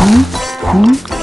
공, 공,